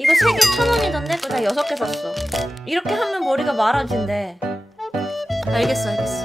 이거 세개천 원이던데? 그거 나 여섯 개 샀어. 이렇게 하면 머리가 말아진대. 알겠어, 알겠어.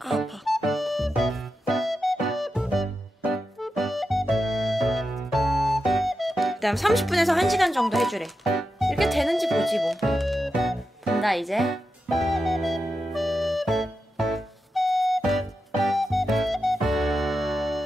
아, 아파. 그 다음 30분에서 1시간 정도 해주래. 이렇게 되는지 보지 뭐. 본다 이제.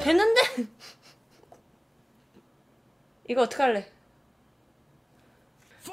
됐는데? 이거 어떡할래?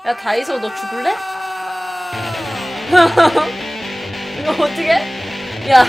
야 다이소 너 죽을래? 이거 어떻게? 야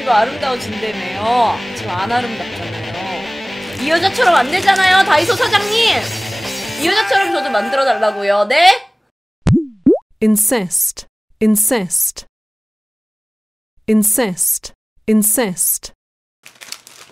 이거 아름다워진다며요. 지금 안 아름답잖아요. 이 여자처럼 안 되잖아요, 다이소 사장님. 이 여자처럼 저도 만들어 달라고요. 네? insist, insist, insist, insist.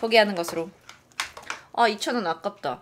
포기하는 것으로. 아 2,000원 아깝다.